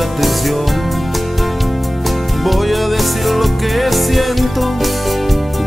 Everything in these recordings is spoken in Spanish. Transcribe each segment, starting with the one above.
atención. Voy a decir lo que siento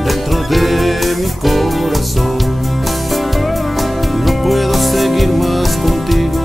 dentro de mi corazón. No puedo seguir más contigo,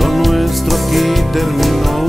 lo nuestro aquí terminó.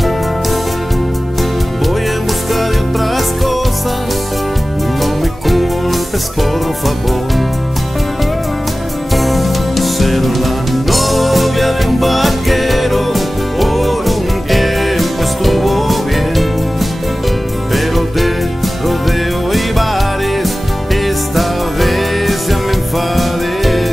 Voy en busca de otras cosas, no me culpes por favor.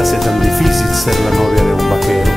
Hace tan difícil ser la novia de un vaquero?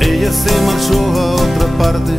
Ella se marchó a otra parte,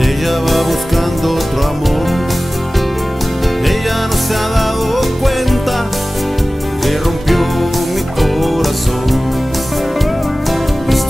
ella va buscando otro amor.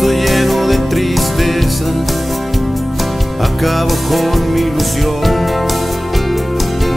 estoy lleno de tristeza, acabo con mi ilusión.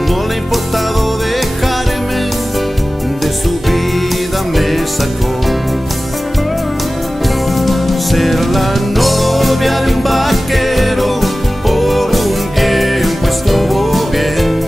No le ha importado dejarme, de su vida me sacó. Ser la novia de un vaquero por un tiempo estuvo bien,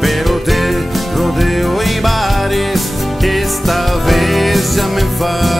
pero de rodeo y bares esta vez ya me enfadé.